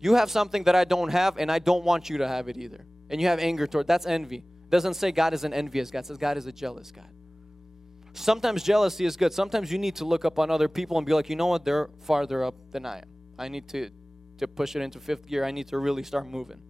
you have something that I don't have, and I don't want you to have it either. And you have anger toward that's envy. It doesn't say God is an envious God, it says God is a jealous God. Sometimes jealousy is good. Sometimes you need to look up on other people and be like, you know what, they're farther up than I am. I need to to push it into fifth gear. I need to really start moving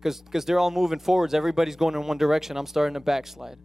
because they're all moving forwards. Everybody's going in one direction. I'm starting to backslide.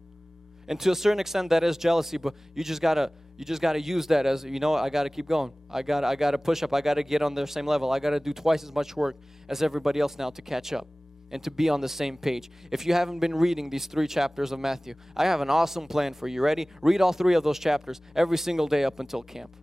And to a certain extent, that is jealousy. But you just gotta you just gotta use that as you know. I gotta keep going. I gotta I gotta push up. I gotta get on the same level. I gotta do twice as much work as everybody else now to catch up and to be on the same page. If you haven't been reading these three chapters of Matthew, I have an awesome plan for you. Ready? Read all three of those chapters every single day up until camp.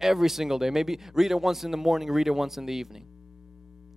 Every single day. Maybe read it once in the morning, read it once in the evening.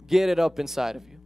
Get it up inside of you.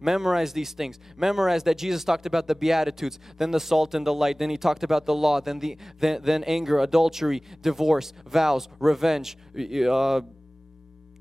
Memorize these things. Memorize that Jesus talked about the Beatitudes, then the salt and the light, then he talked about the law, then, the, then, then anger, adultery, divorce, vows, revenge, uh,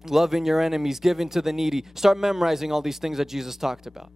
loving your enemies, giving to the needy. Start memorizing all these things that Jesus talked about.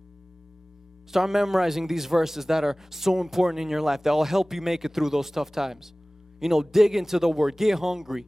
Start memorizing these verses that are so important in your life that will help you make it through those tough times. You know, dig into the Word, get hungry,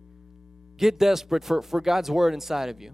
get desperate for, for God's Word inside of you.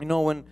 You know, when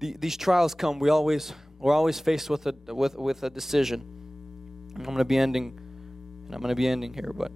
the, these trials come, we always we're always faced with a with with a decision. I'm going to be ending, and I'm going to be ending here, but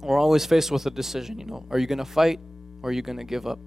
we're always faced with a decision. You know, are you going to fight or are you going to give up?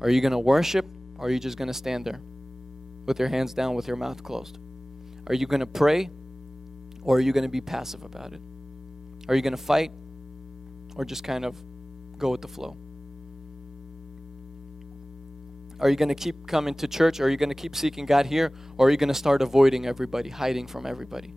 Are you going to worship or are you just going to stand there? with your hands down, with your mouth closed? Are you going to pray or are you going to be passive about it? Are you going to fight or just kind of go with the flow? Are you going to keep coming to church? Are you going to keep seeking God here? Or are you going to start avoiding everybody, hiding from everybody?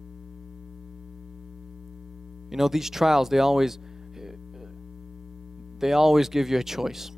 You know, these trials, they always they always give you a choice.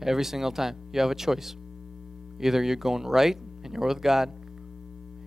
Every single time. You have a choice. Either you're going right and you're with God,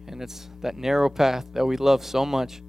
and it's that narrow path that we love so much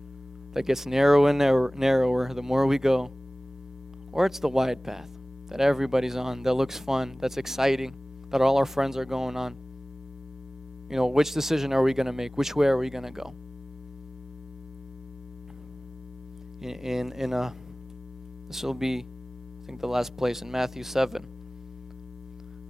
that gets narrower and narrower the more we go, or it's the wide path that everybody's on that looks fun, that's exciting, that all our friends are going on. You know, which decision are we going to make? Which way are we going to go? In, in, in a, this will be, I think, the last place in Matthew 7,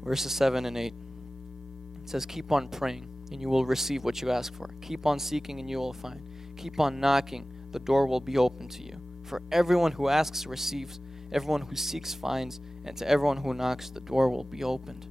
verses 7 and 8. It says, Keep on praying, and you will receive what you ask for. Keep on seeking, and you will find. Keep on knocking, the door will be open to you. For everyone who asks receives, everyone who seeks finds, and to everyone who knocks, the door will be opened.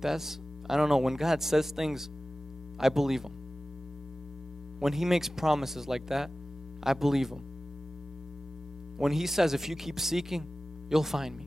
That's, I don't know, when God says things, I believe Him. When He makes promises like that, I believe Him. When He says, if you keep seeking, you'll find me.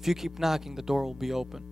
If you keep knocking, the door will be open.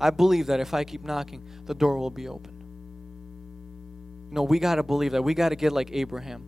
I believe that if I keep knocking, the door will be opened. No, we got to believe that. We got to get like Abraham.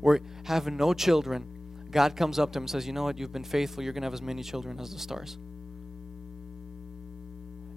We're having no children. God comes up to him and says, You know what? You've been faithful. You're going to have as many children as the stars.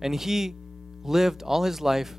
And he lived all his life,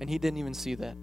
and he didn't even see that.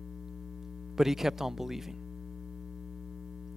But he kept on believing.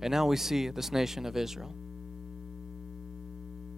And now we see this nation of Israel.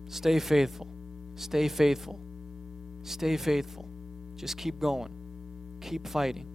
Stay faithful. Stay faithful. Stay faithful. Just keep going. Keep fighting.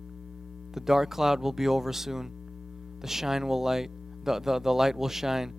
The dark cloud will be over soon. The shine will light. The, the, the light will shine.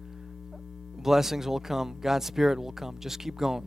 Blessings will come. God's Spirit will come. Just keep going.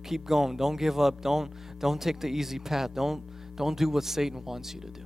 Keep going. Don't give up. Don't don't take the easy path. Don't don't do what Satan wants you to do.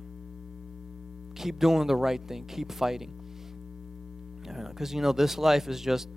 Keep doing the right thing. Keep fighting. Because you know this life is just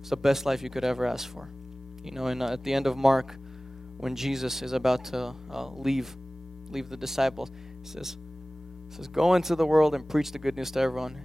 it's the best life you could ever ask for. You know, and uh, at the end of Mark, when Jesus is about to uh, leave leave the disciples, he says he says Go into the world and preach the good news to everyone.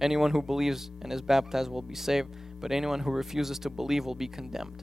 Anyone who believes and is baptized will be saved, but anyone who refuses to believe will be condemned.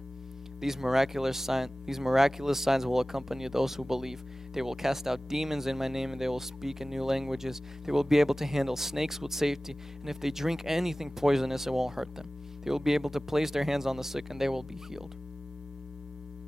These miraculous these miraculous signs will accompany those who believe. They will cast out demons in my name and they will speak in new languages. They will be able to handle snakes with safety, and if they drink anything poisonous, it won't hurt them. They will be able to place their hands on the sick and they will be healed.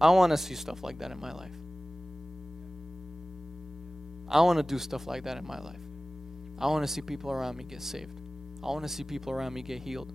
I want to see stuff like that in my life. I want to do stuff like that in my life. I want to see people around me get saved. I want to see people around me get healed.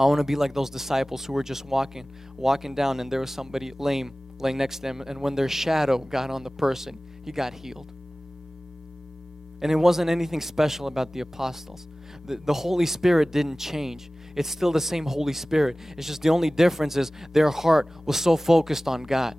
I want to be like those disciples who were just walking, walking down, and there was somebody lame laying next to them, and when their shadow got on the person, he got healed. And it wasn't anything special about the apostles. The, the Holy Spirit didn't change. It's still the same Holy Spirit. It's just the only difference is their heart was so focused on God.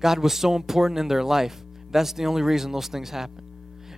God was so important in their life. That's the only reason those things happen.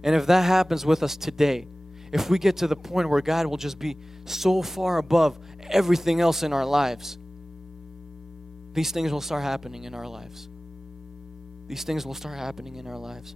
And if that happens with us today, if we get to the point where God will just be so far above everything else in our lives, these things will start happening in our lives. These things will start happening in our lives.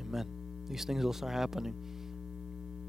Amen. These things will start happening.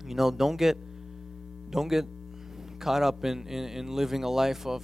You know, don't get don't get caught up in, in, in living a life of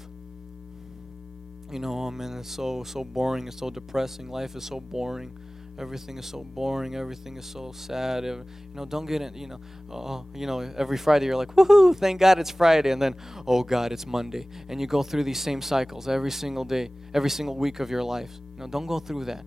you know, oh man, it's so so boring, it's so depressing, life is so boring everything is so boring, everything is so sad. You know, don't get in, you know, oh, you know, every Friday you're like, woohoo, thank God it's Friday. And then, oh God, it's Monday. And you go through these same cycles every single day, every single week of your life. You know, don't go through that.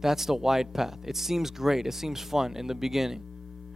That's the wide path. It seems great, it seems fun in the beginning.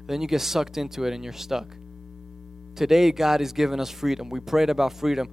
Then you get sucked into it and you're stuck. Today, God has given us freedom. We prayed about freedom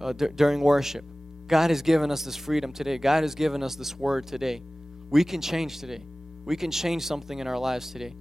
uh, d- during worship. God has given us this freedom today. God has given us this word today. We can change today. We can change something in our lives today.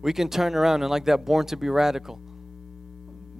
We can turn around and, like that Born to Be Radical,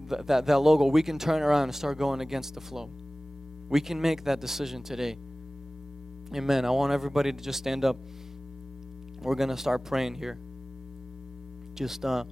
that, that, that logo, we can turn around and start going against the flow. We can make that decision today. Amen. I want everybody to just stand up. We're going to start praying here. Just, uh,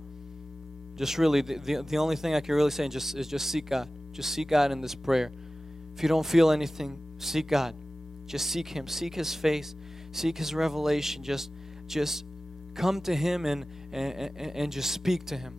just really, the, the, the only thing I can really say just, is just seek God. Just seek God in this prayer. If you don't feel anything, seek God. Just seek Him. Seek His face. Seek His revelation. Just, just come to Him and, and, and just speak to Him.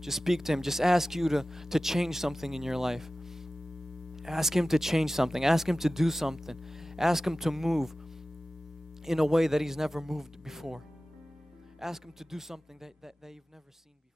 Just speak to Him. Just ask you to, to change something in your life. Ask Him to change something. Ask Him to do something. Ask Him to move in a way that He's never moved before. Ask Him to do something that, that, that you've never seen before.